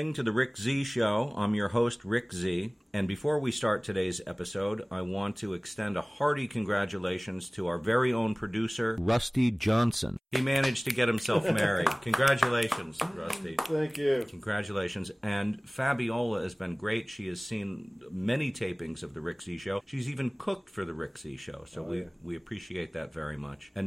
listening to The Rick Z Show. I'm your host, Rick Z. And before we start today's episode, I want to extend a hearty congratulations to our very own producer, Rusty Johnson. He managed to get himself married. Congratulations, Rusty. Thank you. Congratulations. And Fabiola has been great. She has seen many tapings of The Rick Z Show. She's even cooked for The Rick Z Show. So oh, we, yeah. we appreciate that very much. And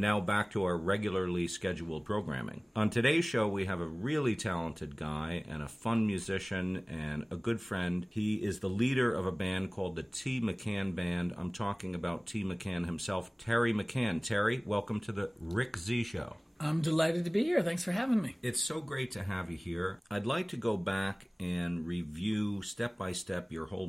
now back to our regularly scheduled programming. On today's show, we have a really talented guy and a fun musician and a good friend. He is the leader of a band called the T. McCann Band. I'm talking about T. McCann himself, Terry McCann. Terry, welcome to the Rick Z Show. I'm delighted to be here. Thanks for having me. It's so great to have you here. I'd like to go back and review step by step your whole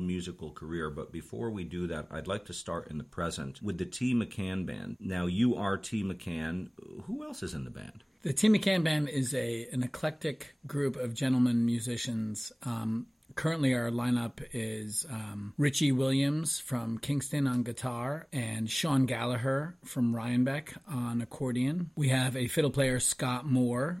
musical career, but before we do that, I'd like to start in the present with the T. McCann Band. Now, you are T. McCann. Who else is in the band? The T. McCann Band is a an eclectic group of gentlemen musicians. Um, currently, our lineup is um, Richie Williams from Kingston on guitar and Sean Gallagher from Rhinebeck on accordion. We have a fiddle player, Scott Moore.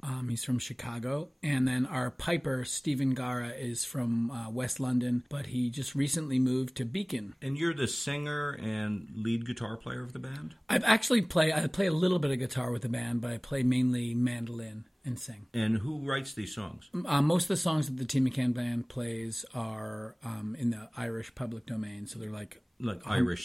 Um, he's from Chicago. And then our piper, Stephen Gara, is from uh, West London, but he just recently moved to Beacon. And you're the singer and lead guitar player of the band? I've actually play I play a little bit of guitar with the band, but I play mainly mandolin and sing. And who writes these songs? Uh, most of the songs that the T McCann band plays are um, in the Irish public domain, so they're like Like Irish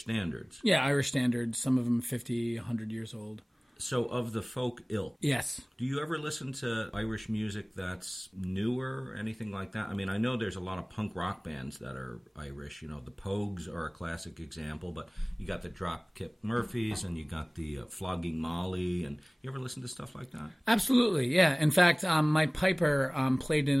standards. yeah Irish standards. Some of them 50, 100 years old. So, of the folk ilk, Yes, do you ever listen to Irish music that's newer, anything like that? I mean, I know there's a lot of punk rock bands that are Irish. You know, the Pogues are a classic example, but you got the Dropkick Murphys and you got the uh, Flogging Molly. And you ever listen to stuff like that? absolutely. Yeah. In fact, um, my piper um, played in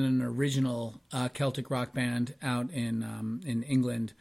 an original uh, Celtic rock band out in um, in England.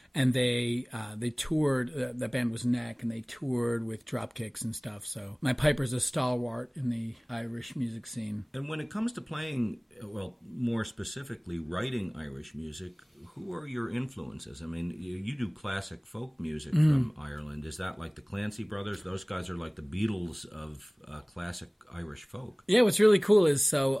And they uh, they toured. Uh, that band was Neck, and they toured with Dropkicks and stuff. So my piper's a stalwart in the Irish music scene. And when it comes to playing, well, more specifically, writing Irish music, who are your influences? I mean, you, you do classic folk music from Ireland. Is that like the Clancy brothers? Those guys are like the Beatles of uh, classic Irish folk. Yeah, what's really cool is so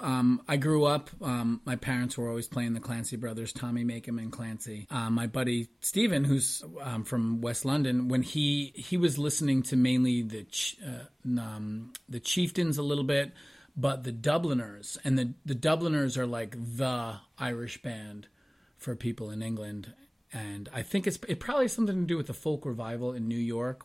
um, I grew up. Um, my parents were always playing the Clancy brothers, Tommy Makem and Clancy. Um, my buddy Stephen, who's um, from West London, when he he was listening to mainly the ch- uh, um, the Chieftains a little bit, but the Dubliners and the the Dubliners are like the Irish band for people in England. And I think it's it probably has something to do with the folk revival in New York,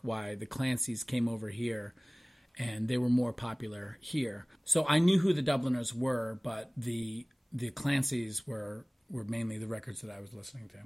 why the Clancys came over here and they were more popular here. So I knew who the Dubliners were, but the the Clancys were were mainly the records that I was listening to.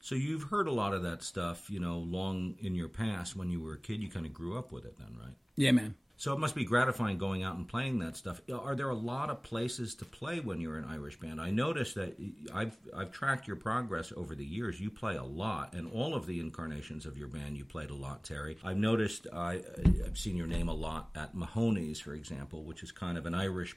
So you've heard a lot of that stuff, you know, long in your past when you were a kid. You kind of grew up with it then, right? Yeah, man. So it must be gratifying going out and playing that stuff. Are there a lot of places to play when you're an Irish band? I noticed that I've I've tracked your progress over the years. You play a lot, and all of the incarnations of your band, you played a lot, Terry. I've noticed I, I've seen your name a lot at Mahoney's, for example, which is kind of an Irish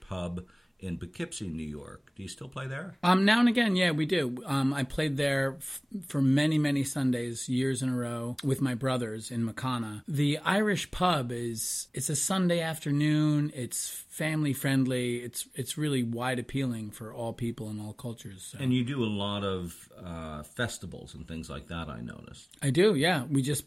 pub in Poughkeepsie, New York. Do you still play there? Um, now and again, yeah, we do. Um, I played there f- for many, many Sundays, years in a row, with my brothers in Makana. The Irish pub is it's a Sunday afternoon. It's family friendly. It's it's really wide appealing for all people and all cultures. So. And you do a lot of uh, festivals and things like that. I noticed. I do, yeah. We just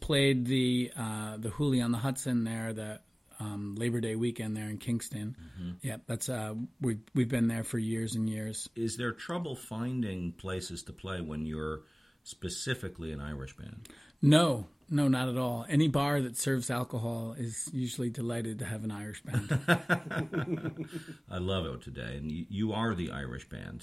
played the uh, the Hooley on the Hudson there, the um, Labor Day weekend there in Kingston. Yeah, that's uh, we we've been there for years and years. Is there trouble finding places to play when you're specifically an Irish band? No, no, not at all. Any bar that serves alcohol is usually delighted to have an Irish band. I love it today, and you, you are the Irish band.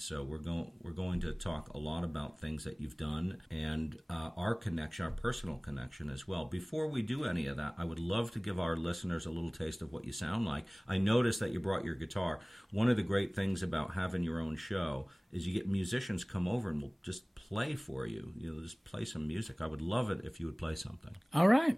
So we're going we're going to talk a lot about things that you've done and uh, our connection, our personal connection as well. Before we do any of that, I would love to give our listeners a little taste of what you sound like. I noticed that you brought your guitar. One of the great things about having your own show is you get musicians come over and will just play for you. You know, just play some music. I would love it if you would play something. all right.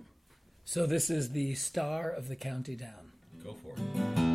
So this is the star of the county down. Go for it.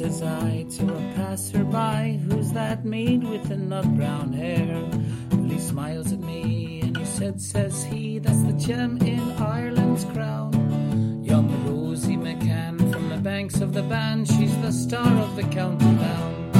Says I, to a passerby, who's that maid with the nut brown hair? Well, he smiles at me, and he said, says he, that's the gem in Ireland's crown. Young Rosie McCann from the banks of the Bann, she's the star of the county down.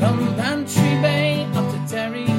From Bantry Bay up to Derry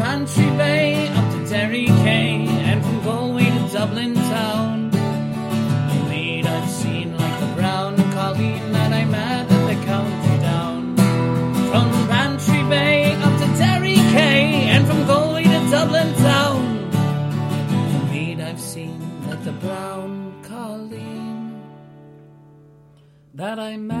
that I met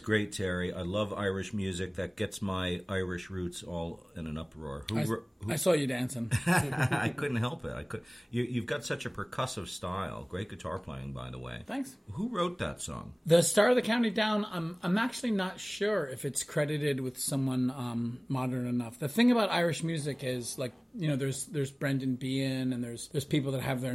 was great, Terry. I love Irish music. That gets my Irish roots all in an uproar. Who, I, who I saw you dancing. I couldn't help it. I could. You, you've got such a percussive style. Great guitar playing, by the way. Thanks. Who wrote that song? The Star of the County Down, I'm, I'm actually not sure if it's credited with someone um, modern enough. The thing about Irish music is, like, you know, there's there's Brendan Behan and there's there's people that have their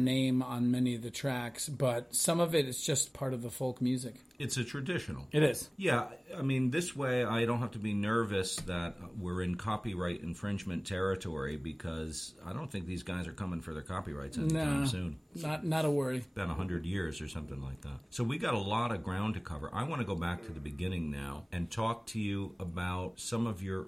name on many of the tracks, but some of it is just part of the folk music. It's a traditional. It is. Yeah, I mean, this way I don't have to be nervous that we're in copyright infringement territory because I don't think these guys are coming for their copyrights anytime No. soon. Not not a worry. been 100 years or something like that. So we got a lot of ground to cover. I want to go back to the beginning now and talk to you about some of your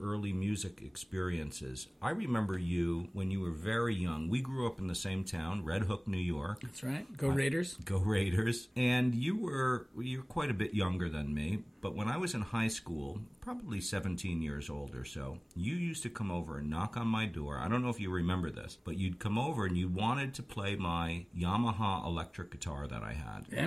early music experiences. I remember you when you were very young. We grew up in the same town, Red Hook, New York. That's right. Go Raiders. Go Raiders. And you were you're quite a bit younger than me, but when I was in high school, probably 17 years old or so, you used to come over and knock on my door. I don't know if you remember this, but you'd come over and you wanted to play my Yamaha electric guitar that I had. Yeah,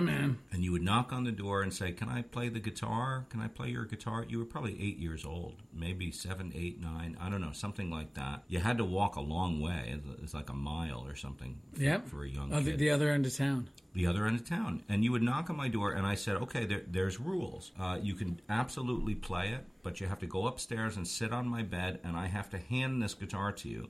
man. And you would knock on the door and say, Can I play the guitar? Can I play your guitar? You were probably eight years old, maybe seven, eight, nine. I don't know, something like that. You had to walk a long way. It's like a mile or something for, Yep. for a young Oh, kid the other end of town. The other end of town. And you would knock on my door, and I said, okay, there, there's rules. Uh, you can absolutely play it, but you have to go upstairs and sit on my bed, and I have to hand this guitar to you.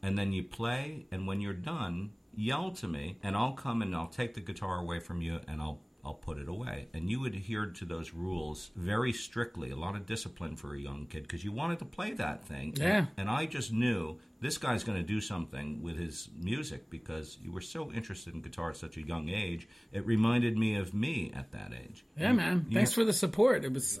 And then you play, and when you're done, yell to me, and I'll come and I'll take the guitar away from you, and I'll I'll put it away. And you adhered to those rules very strictly. A lot of discipline for a young kid because you wanted to play that thing. Yeah. And I just knew this guy's going to do something with his music because you were so interested in guitar at such a young age. It reminded me of me at that age. Yeah, man. You- Thanks for the support. It was.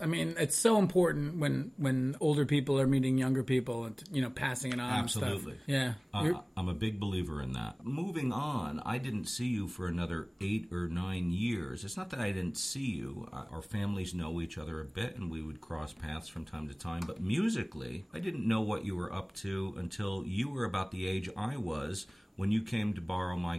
I mean, it's so important when when older people are meeting younger people and you know passing it on. and stuff. Absolutely. Yeah. Uh, I'm a big believer in that. Moving on, I didn't see you for another eight or nine years. It's not that I didn't see you. Our families know each other a bit, and we would cross paths from time to time. But musically, I didn't know what you were up to until you were about the age I was when you came to borrow my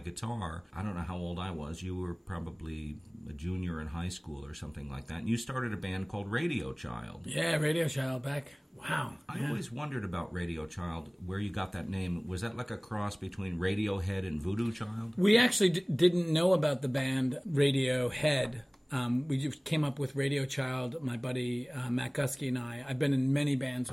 guitar, I don't know how old I was. You were probably a junior in high school or something like that. And you started a band called Radio Child. Yeah, Radio Child back. Wow. I yeah. always wondered about Radio Child, where you got that name. Was that like a cross between Radiohead and Voodoo Child? We actually d- didn't know about the band Radiohead. Um, we came up with Radio Child. My buddy uh, Matt Gusky and I. I've been in many bands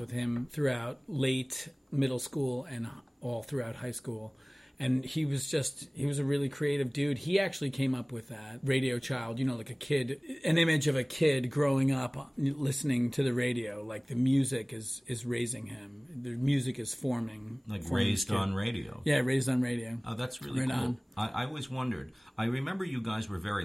with him throughout late middle school and all throughout high school and he was just he was a really creative dude. He actually came up with that radio child you know like a kid an image of a kid growing up listening to the radio. Like the music is is raising him. The music is forming like forming raised on radio. Yeah raised on radio. Oh that's really Right cool. on. I, I always wondered. I remember you guys were very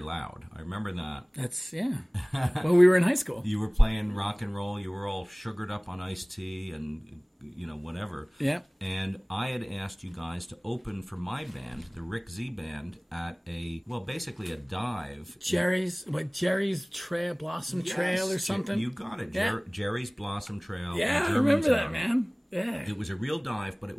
loud. I remember that. That's yeah. Well we were in high school. You were playing rock and roll. You were all sugared up on iced tea and you know whatever. Yeah. And i had asked you guys to open for my band the rick z band at a well basically a dive. Jerry's what jerry's trail blossom trail or something? You got it. Yeah. Jer- jerry's blossom trail yeah i remember that man yeah It was a real dive, but it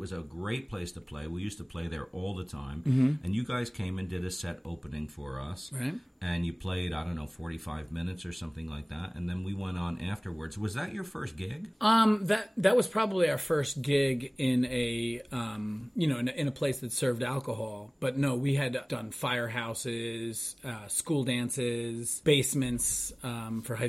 was a great place to play. We used to play there all the time. Mm-hmm. And you guys came and did a set opening for us. Right. And you played, I don't know, 45 minutes or something like that. And then we went on afterwards. Was that your first gig? Um, that that was probably our first gig in a um, you know in a, in a place that served alcohol. But no, we had done firehouses, uh, school dances, basements um, for high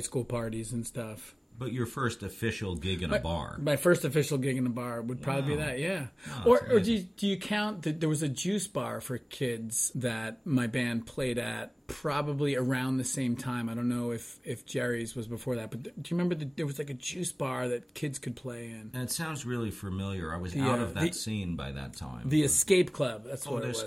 school parties and stuff. But your first official gig in a bar. My first official gig in a bar would probably be that, yeah. Oh, or or do you, do you count that there was a juice bar for kids that my band played at probably around the same time. I don't know if if Jerry's was before that, but do you remember that there was like a juice bar that kids could play in? And it sounds really familiar. I was The, out uh, of that the- scene by that time. The Escape Club. That's Oh, what the it was. The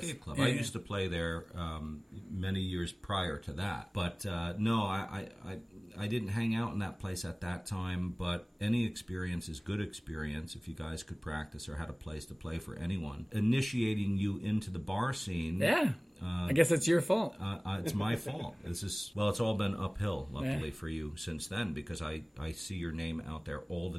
Escape Club. Yeah, I used to play there um, many years prior to that. But uh, no, I, I, I, I didn't hang out in that place at that time. But any experience is good experience if you guys could practice or had a place to play for anyone. Initiating you into the bar scene. Yeah. I guess it's your fault. Uh, uh, it's my fault. This is well. It's all been uphill, luckily for you, since then, because I I see your name out there all the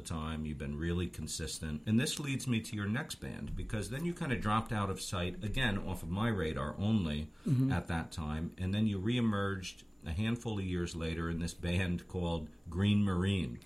time. You've been really consistent, and this leads me to your next band because then you kind of dropped out of sight again, off of my radar only at that time, and then you reemerged a handful of years later in this band called Green Marine.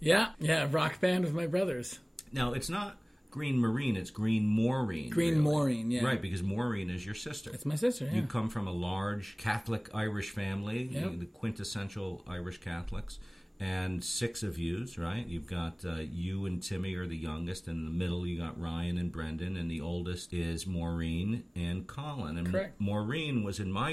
Yeah, yeah, rock band with my brothers. Now it's not Green Marine; it's Green Maureen. Green really. Maureen, yeah. right, because Maureen is your sister. It's my sister, yeah. You come from a large Catholic Irish family, Yep. the quintessential Irish Catholics, and six of yous, right? You've got uh, you and Timmy are the youngest, and in the middle you got Ryan and Brendan, and the oldest is Maureen and Colin. And Correct. Maureen was in my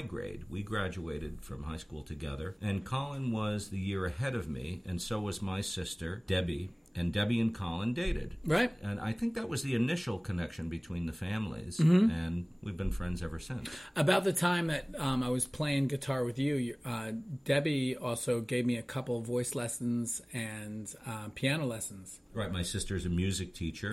grade. We graduated from high school together, and Colin was the year ahead of me, and so was my sister Debbie. And Debbie and Colin dated. Right. And I think that was the initial connection between the families, Mm-hmm. and we've been friends ever since. About the time that um, I was playing guitar with you, uh, Debbie also gave me a couple voice lessons and uh, piano lessons. Right, my sister's a music teacher,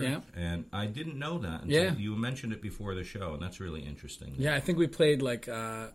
Yeah. and I didn't know that until Yeah. you mentioned it before the show, and that's really interesting. Yeah, I think we played like uh,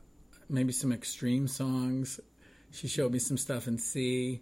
maybe some extreme songs. She showed me some stuff in C.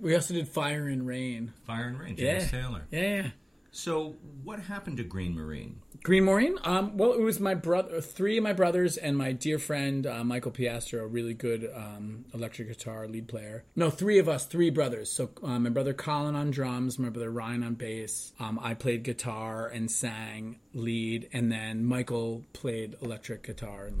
We also did Fire and Rain. Fire and Rain, Yeah. James Taylor. Yeah, yeah. So, what happened to Green Marine? Green Marine? Um, well, it was my brother, three of my brothers, and my dear friend uh, Michael Piastro, a really good um, electric guitar lead player. No, three of us, three brothers. So uh, my brother Colin on drums, my brother Ryan on bass. Um, I played guitar and sang lead, and then Michael played electric guitar and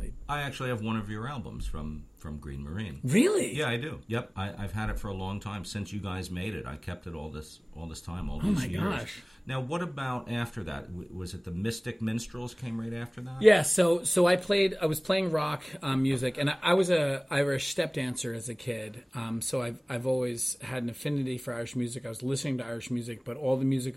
lead. I actually have one of your albums from from Green Marine. Really? Yeah, I do. Yep, I, I've had it for a long time since you guys made it. I kept it all this all this time, all these Oh my years. gosh. Now, what about after that? Was it the Mystic Minstrels came right after that? Yeah, so so I played. I was playing rock um, music, and I, I was a Irish step dancer as a kid. Um, so I've I've always had an affinity for Irish music. I was listening to Irish music, but all the music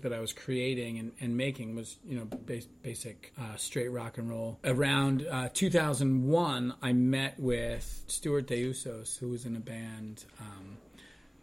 that I was creating and, and making was you know bas- basic uh, straight rock and roll. Around uh, 2001, I met with Stuart Deusos, who was in a band, um,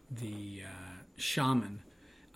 the uh, Shaman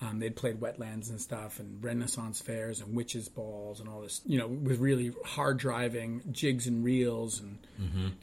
Um, they'd played wetlands and stuff, and Renaissance fairs and witches' balls and all this. You know, with really hard driving jigs and reels, and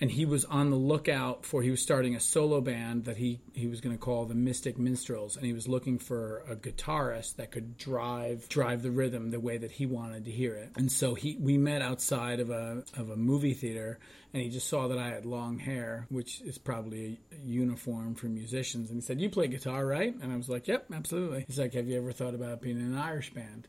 and he was on the lookout for. He was starting a solo band that he he was going to call the Mystic Minstrels, and he was looking for a guitarist that could drive drive the rhythm the way that he wanted to hear it. And so he we met outside of a of a movie theater and he just saw that I had long hair, which is probably a uniform for musicians. And he said, "You play guitar, right?" And I was like, "Yep, absolutely." He's like, "Have you ever thought about being in an Irish band?"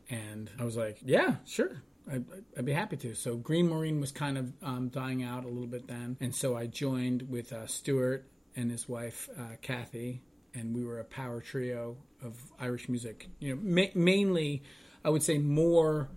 And I was like, "Yeah, sure." I'd, I'd be happy to. So Green Maureen was kind of um, dying out a little bit then, and so I joined with uh, Stuart and his wife uh, Kathy, and we were a power trio of Irish music. You know, ma- mainly, I would say more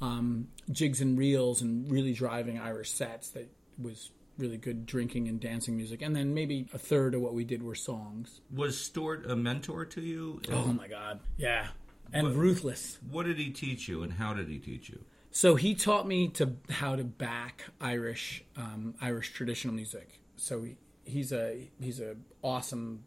um, jigs and reels and really driving Irish sets that was really good drinking and dancing music. And then maybe a third of what we did were songs. Was Stuart a mentor to you? Oh my God. Yeah. And ruthless. What did he teach you, and how did he teach you? So he taught me to how to back Irish um, Irish traditional music. So he, he's a he's a awesome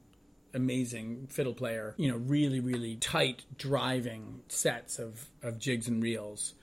amazing fiddle player you know really really tight driving sets of, of jigs and reels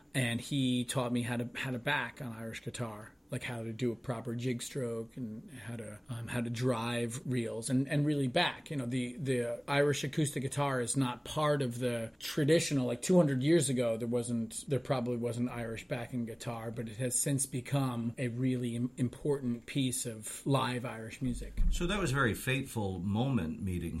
and he taught me how to how to back on Irish guitar like how to do a proper jig stroke and how to um, how to drive reels and, and really back. You know, the the Irish acoustic guitar is not part of the traditional. Like 200 years ago, there wasn't there probably wasn't Irish backing guitar, but it has since become a really important piece of live Irish music. So that was a very fateful moment meeting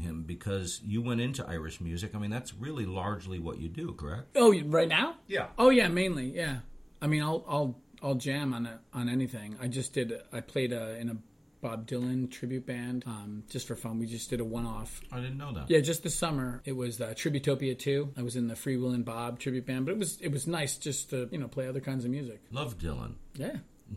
him because you went into Irish music. I mean, that's really largely what you do, correct? Oh, right now? Yeah. Oh yeah, mainly. Yeah. I mean, I'll I'll I'll jam on a, on anything. I just did. I played a, in a Bob Dylan tribute band um, just for fun. We just did a one off. I didn't know that. Yeah, just this summer. It was uh, Tributopia 2. I was in the Free Will and Bob tribute band, but it was it was nice just to you know play other kinds of music. Love Dylan. Yeah. I'm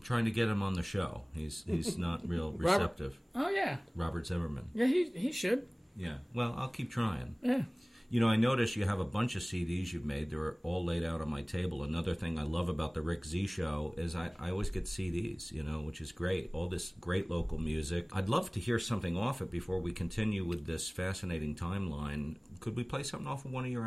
trying to get him on the show. He's he's not real receptive. Oh yeah. Robert Zimmerman. Yeah, he he should. Yeah. Well, I'll keep trying. Yeah. You know, I noticed you have a bunch of CDs you've made. They're all laid out on my table. Another thing I love about the Rick Z show is I, I always get CDs, you know, which is great. All this great local music. I'd love to hear something off it before we continue with this fascinating timeline. Could we play something off of one of your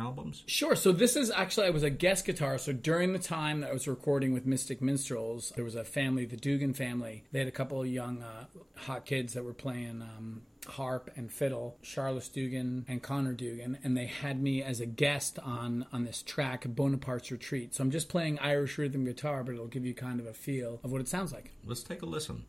albums? Sure. So this is actually I was a guest guitar. So during the time that I was recording with Mystic Minstrels, there was a family, the Dugan family. They had a couple of young uh, hot kids that were playing um, harp and fiddle, Charles Dugan and Connor Dugan, and they had me as a guest on on this track, Bonaparte's Retreat. So I'm just playing Irish rhythm guitar, but it'll give you kind of a feel of what it sounds like. Let's take a listen.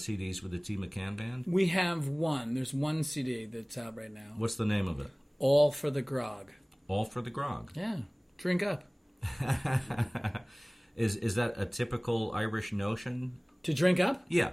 CDs with the T McCann band? We have one. There's one CD that's out right now. What's the name of it? All for the grog. All for the grog. Yeah, drink up. is is that a typical Irish notion? To drink up? Yeah.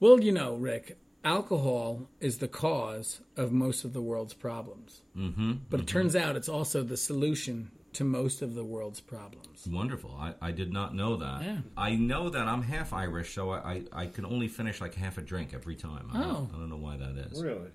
Well, you know, Rick, alcohol is the cause of most of the world's problems. Mm-hmm, but it turns out it's also the solution to most of the world's problems. Wonderful. I, I did not know that. Yeah. I know that I'm half Irish, so I, I, I can only finish like half a drink every time. I, Oh. don't, I don't know why that is. Really?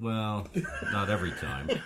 Well, not every time.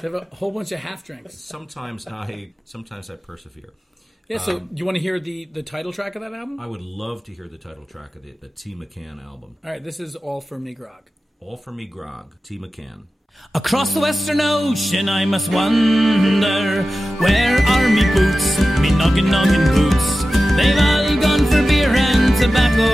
So have a whole bunch of half drinks. Sometimes I sometimes I persevere. Yeah, so Um, do you want to hear the, the title track of that album? I would love to hear the title track of the, the T McCann album. All right, this is All for Me Grog. All for Me Grog, T McCann. Across the Western Ocean, I must wander. Where are me boots, me noggin noggin boots? They've all gone for beer and tobacco.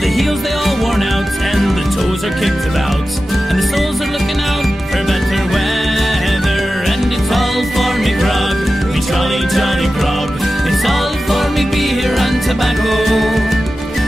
The heels they all worn out, and the toes are kicked about, and the soles are looking out for better weather. And it's all for me grog, me jolly jolly grog. It's all for me beer and tobacco.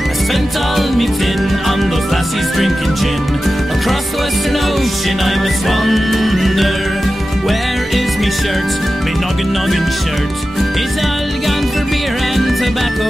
I spent all me tin on those lassies drinking gin. Across the Western Ocean, I must wander. Where is me shirt, me noggin noggin shirt? It's all gone for beer and tobacco.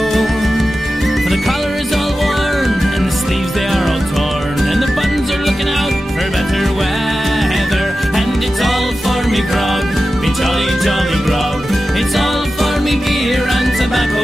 For the collar is all worn, and the sleeves they are all torn, and the buttons are looking out for better weather. And it's all for me grog, me jolly jolly grog. It's all for me beer and tobacco.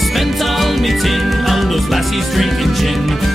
Spent all me tin on those lassies drinking gin.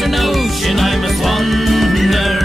Across Ocean I must wander.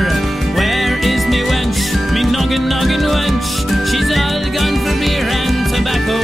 Where is me wench, me noggin noggin wench? She's all gone for beer and tobacco.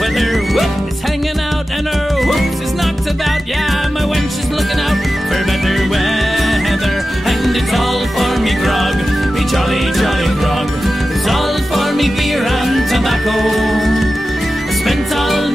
Well, her whoop is hanging out and her whoops is knocked about. Yeah, my wench is looking out for better weather. And it's all for me grog, me jolly jolly grog. It's all for me beer and tobacco.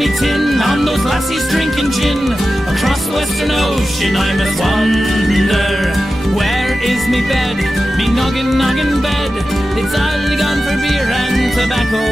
Me tin on those lassies drinking gin. Across the Western Ocean I must wander. Where is me bed, me noggin noggin bed? It's all gone for beer and tobacco.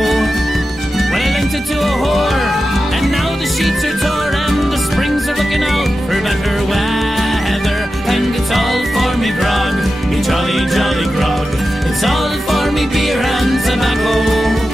Well, I lent it to a whore, and now the sheets are torn and the springs are looking out for better weather. And it's all for me grog, me jolly jolly grog. It's all for me beer and tobacco.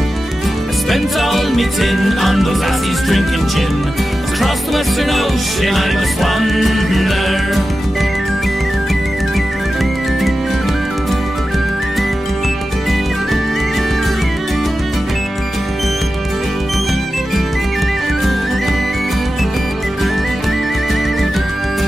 Spent all me tin on those lassies drinking gin. Across the Western Ocean I must wander.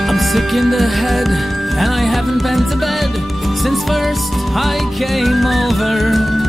I'm sick in the head, and I haven't been to bed since first I came over.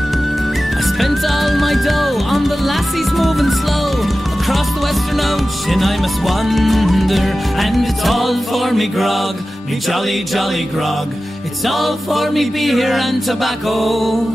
Spent all my dough on the lassies moving slow across the Western Ocean. I must wander, and it's all for me grog, me jolly jolly grog. It's all for me beer and tobacco.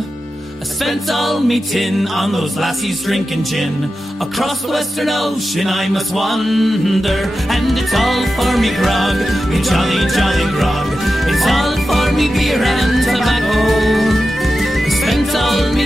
I spent all me tin on those lassies drinking gin. Across the Western Ocean I must wander, and it's all for me grog, me jolly jolly grog. It's all for me beer and tobacco.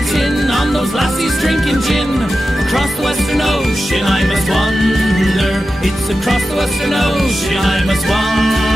I spent all me tin on those lassies drinking gin. Across the Western Ocean I must wander. It's across the Western Ocean I must wander.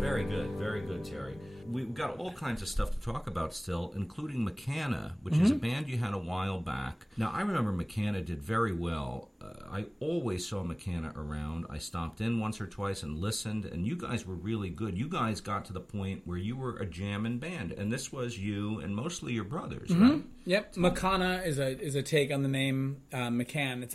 Very good, very good, Terry. We've got all kinds of stuff to talk about still, including McCanna, which is mm-hmm. a band you had a while back. Now, I remember McCanna did very well. Uh, I always saw McCanna around. I stopped in once or twice and listened, and you guys were really good. You guys got to the point where you were a jamming band, and this was you and mostly your brothers, right? Yep, Makana is a is a take on the name uh, McCann. It's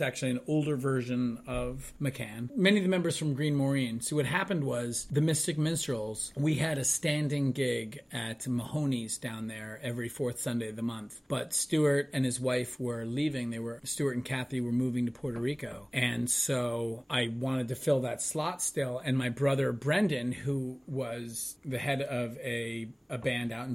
actually an older version of McCann. Many of the members from Green Maureen. So what happened was the Mystic Minstrels. We had a standing gig at Mahoney's down there every fourth Sunday of the month. But Stuart and his wife were leaving. They were Stuart and Kathy were moving to Puerto Rico, and so I wanted to fill that slot still. And my brother Brendan, who was the head of a a band out in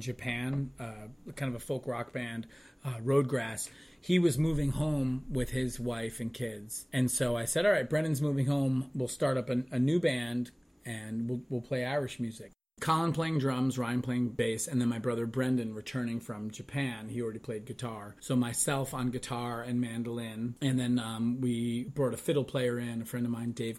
Japan, uh, kind of a folk rock band uh, Roadgrass, he was moving home with his wife and kids. And so I said, all right, Brendan's moving home. We'll start up a, a new band and we'll, we'll play Irish music. Colin playing drums, Ryan playing bass, and then my brother Brendan returning from Japan. He already played guitar. So myself on guitar and mandolin, and then um, we brought a fiddle player in, a friend of mine, Dave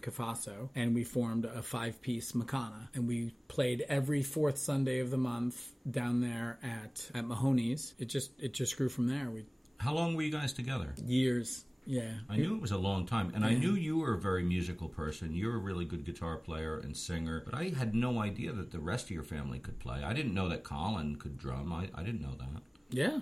Cafaso, and we formed a five-piece Makana, and we played every fourth Sunday of the month down there at at Mahoney's. It just it just grew from there. We How long were you guys together? years, yeah. I knew it was a long time, and I knew you were a very musical person. You're a really good guitar player and singer, but I had no idea that the rest of your family could play. I didn't know that Colin could drum. I, I didn't know that. Yeah.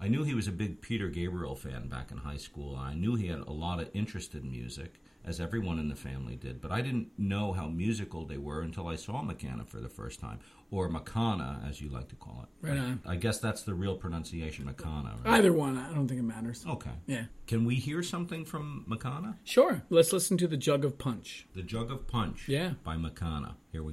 I knew he was a big Peter Gabriel fan back in high school. I knew he had a lot of interest in music, as everyone in the family did, but I didn't know how musical they were until I saw Makana for the first time, or Makana, as you like to call it. Right on. I guess that's the real pronunciation, Makana. Right? Either one, I don't think it matters. Okay. Yeah. Can we hear something from Makana? Sure. Let's listen to the Jug of Punch. The Jug of Punch Yeah. by Makana. Here we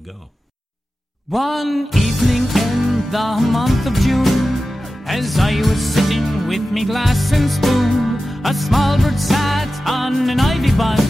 go. One evening in the month of June, as I was sitting with me glass and spoon, a small bird sat on an ivy bunch,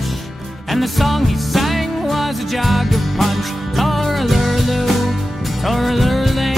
and the song he sang was a jug of punch. Toralurlu, toralurle,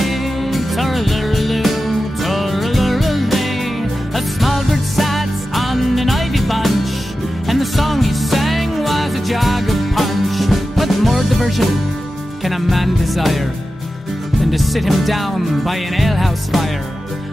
toralurlu, toralurle. A small bird sat on an ivy bunch, and the song he sang was a jug of punch. What more diversion can a man desire than to sit him down by an alehouse fire?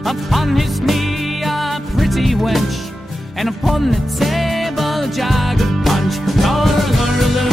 Upon his knee a pretty wench, and upon the table a jug of punch. Toralurlu,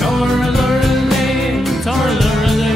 toralurle, toralurlu,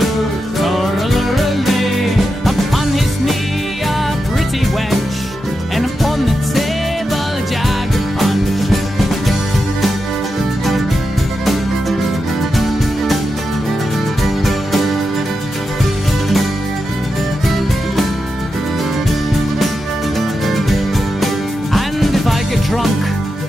toralurle. Upon his knee a pretty wench, and upon the table a punch. And if I get drunk,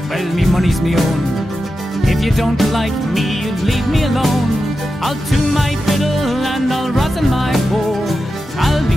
well, me money's me own. You don't like me, you leave me alone. I'll tune my fiddle and I'll rosin my bow. I'll be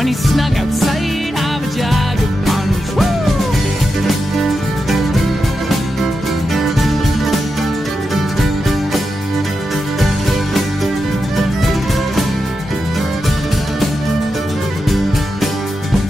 when he's snug outside of a jug of punch. Woo!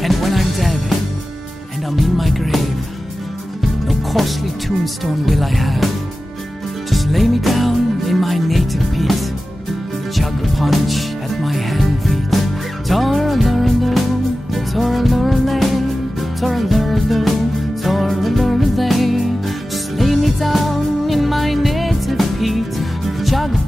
And when I'm dead and I'm in my grave, no costly tombstone will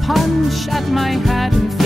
punch at my hand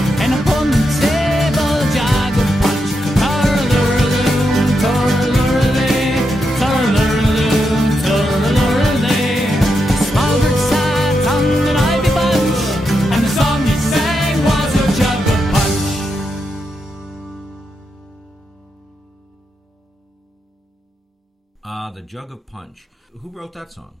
Who wrote that song?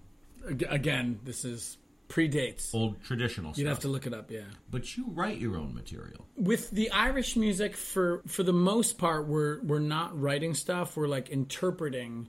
Again, this is predates. Old traditional songs. You'd stuff. have to look it up, yeah. But you write your own material. With the Irish music, for for the most part, we're we're not writing stuff. We're like interpreting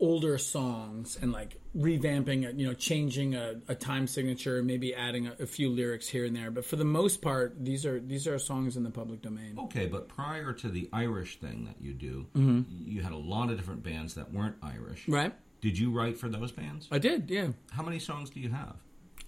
older songs and like revamping it. You know, changing a, a time signature, maybe adding a, a few lyrics here and there. But for the most part, these are these are songs in the public domain. Okay, but prior to the Irish thing that you do, Mm-hmm. you had a lot of different bands that weren't Irish. Right? Did you write for those bands? I did, yeah. How many songs do you have?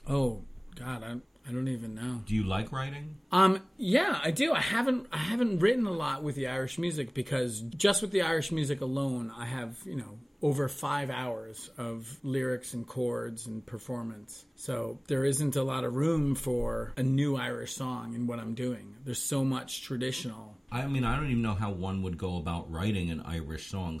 Oh God, I I don't even know. Do you like writing? Um, yeah, I do. I haven't I haven't written a lot with the Irish music because just with the Irish music alone, I have you know over five hours of lyrics and chords and performance. So there isn't a lot of room for a new Irish song in what I'm doing. There's so much traditional. I mean, I don't even know how one would go about writing an Irish song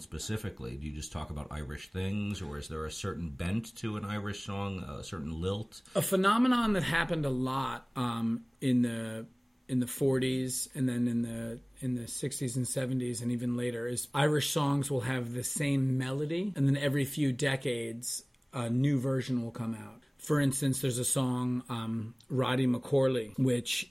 specifically. Do you just talk about Irish things, or is there a certain bent to an Irish song, a certain lilt? A phenomenon that happened a lot um, in the in the 40s and then in the in the 60s and 70s and even later is Irish songs will have the same melody and then every few decades a new version will come out. For instance, there's a song um, Roddy McCorley, which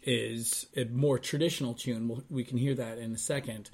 is a more traditional tune. We can hear that in a second,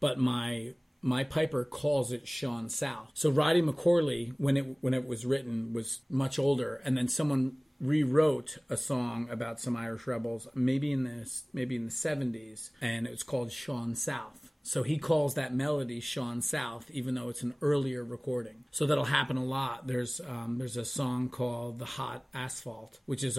but my my piper calls it Sean South. So Roddy McCorley, when it when it was written, was much older, and then someone rewrote a song about some Irish rebels, maybe in the maybe in the seventies, and it's called Sean South. So he calls that melody Sean South, even though it's an earlier recording. So that'll happen a lot. There's um, there's a song called "The Hot Asphalt," which is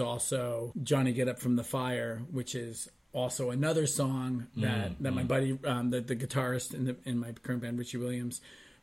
also Johnny Get Up from the Fire, which is also another song that that my buddy, um, the, the guitarist in the in my current band, Richie Williams.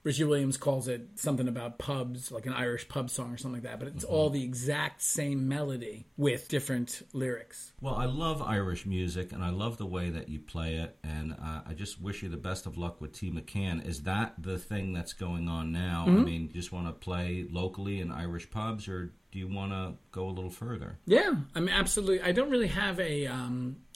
Richie Williams calls it something about pubs, like an Irish pub song or something like that. But it's all the exact same melody with different lyrics. Well, I love Irish music, and I love the way that you play it, and uh, I just wish you the best of luck with T. McCann. Is that the thing that's going on now? I mean, just want to play locally in Irish pubs, or do you want to go a little further? Yeah, I mean, absolutely. I don't really have a um,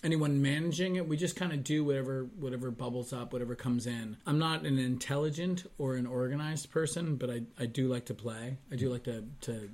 anyone managing it. We just kind of do whatever whatever bubbles up, whatever comes in. I'm not an intelligent or an organized person, but I, I do like to play. I do like to to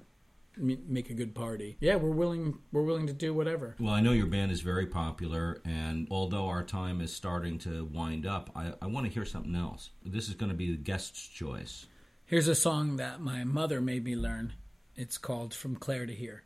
make a good party. Yeah, we're willing we're willing to do whatever. Well, I know your band is very popular, and although our time is starting to wind up, I, I want to hear something else. This is going to be the guest's choice. Here's a song that my mother made me learn. It's called From Clare to Here.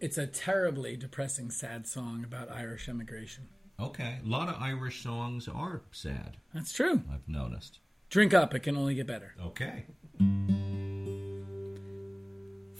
It's a terribly depressing, sad song about Irish immigration. Okay, a lot of Irish songs are sad. That's true. I've noticed. Drink up, it can only get better. Okay.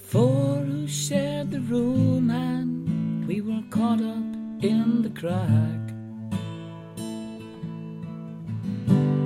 Four who shared the room and we were caught up in the crack.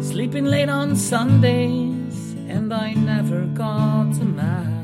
Sleeping late on Sundays and I never got to mass.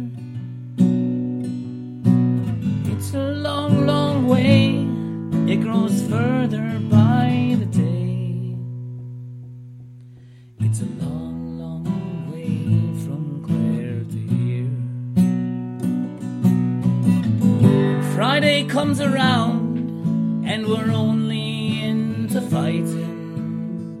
Around and we're only into fighting.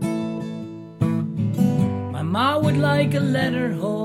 My ma would like a letter home,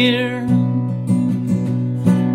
year.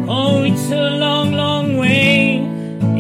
Oh, it's a long, long way,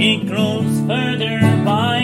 it grows further by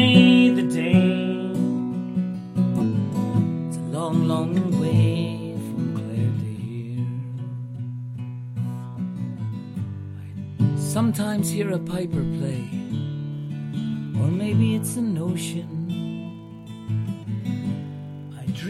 the day. It's a long, long way from Clare to here. I sometimes hear a piper play, or maybe it's a notion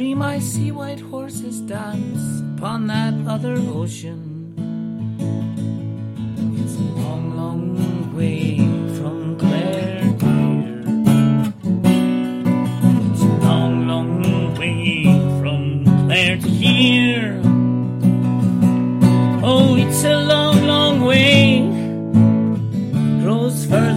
dream I see white horses dance upon that other ocean. It's a long, long way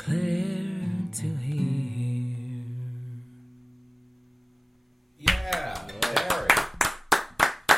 Clare to here. Yeah, Terry.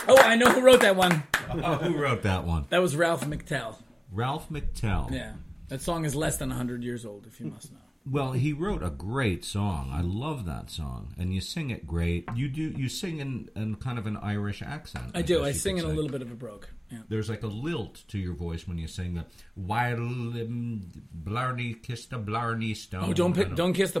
Oh, I know who wrote that one. Oh, who wrote that one? That was Ralph McTell. Ralph McTell. Yeah. That song is less than 100 years old, if you must know. Well, he wrote a great song. I love that song, and you sing it great. You do. You sing in, in kind of an Irish accent. I do. I sing in a little bit of a brogue. Yeah. There's like a lilt to your voice when you sing the "While um, Blarney kissed a Blarney stone." Oh, don't pick, don't kiss the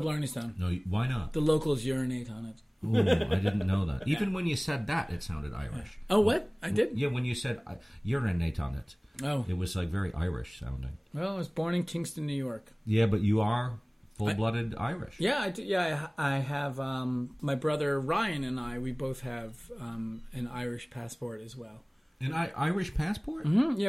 Blarney Stone. No, why not? The locals urinate on it. Ooh, I didn't know that. Even when you said that, it sounded Irish. Oh, what? I did? Yeah, when you said uh, urinate on it, Oh. it was like very Irish sounding. Well, I was born in Kingston, New York. Yeah, but you are full-blooded Irish. Yeah, I do, yeah, I, I have um, my brother Ryan and I. We both have um, an Irish passport as well. An I- Irish passport? Hmm, yeah,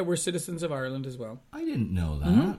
we're citizens of Ireland as well. I didn't know that. Mm-hmm.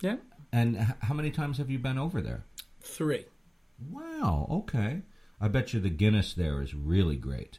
Yeah, And h- how many times have you been over there? three. Wow. Okay. I bet you the Guinness there is really great.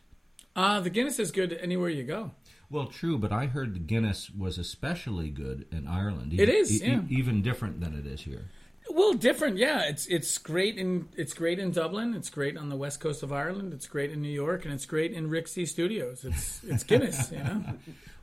Uh, the Guinness is good anywhere you go. Well, true, but I heard the Guinness was especially good in Ireland. It is, yeah. even different than it is here. Well, different, yeah. It's it's great in it's great in Dublin. It's great on the west coast of Ireland. It's great in New York, and it's great in Rick Z Studios. It's it's Guinness, you know.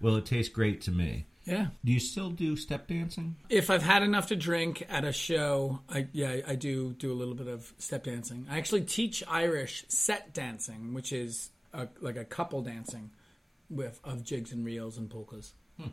Well, it tastes great to me. Yeah. Do you still do step dancing? If I've had enough to drink at a show, I yeah I do do a little bit of step dancing. I actually teach Irish set dancing, which is a, like a couple dancing with of jigs and reels and polkas. Hmm.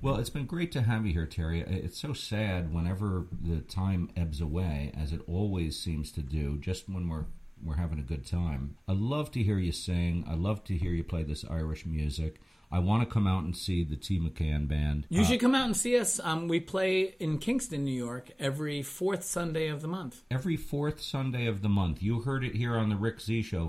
Well, it's been great to have you here, Terry. It's so sad whenever the time ebbs away, as it always seems to do, just when we're we're having a good time. I love to hear you sing. I love to hear you play this Irish music. I want to come out and see the T. McCann band. You should come out and see us. Um, we play in Kingston, New York, every fourth Sunday of the month. every fourth Sunday of the month. You heard it here on the Rick Z Show,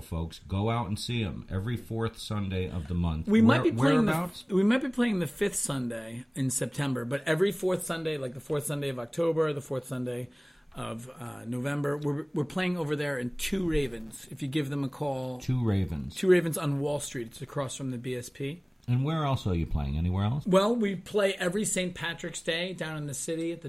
folks. Go out and see them every fourth Sunday of the month. We might be playing the we might be playing the fifth Sunday in September, but every fourth Sunday, like the fourth Sunday of October, the fourth Sunday of uh, November, we're we're playing over there in Two Ravens. If you give them a call, Two Ravens. Two Ravens on Wall Street, it's across from the BSP. And where else are you playing? Anywhere else? Well, we play every St. Patrick's Day down in the city at the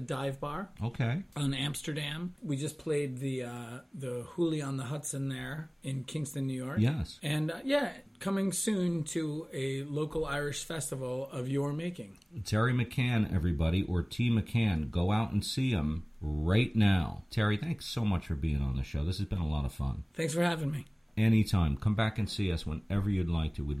Dive Bar Okay. on Amsterdam. We just played the uh, the Hooley on the Hudson there in Kingston, New York. Yes. And uh, yeah, coming soon to a local Irish festival of your making. Terry McCann, everybody, or T. McCann. Go out and see him right now. Terry, thanks so much for being on the show. This has been a lot of fun. Thanks for having me. Anytime. Come back and see us whenever you'd like to. We'd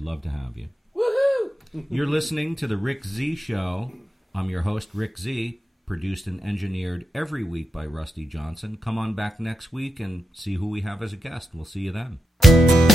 love to have you. You're listening to the Rick Z Show. I'm your host, Rick Z, produced and engineered every week by Rusty Johnson. Come on back next week and see who we have as a guest. We'll see you then.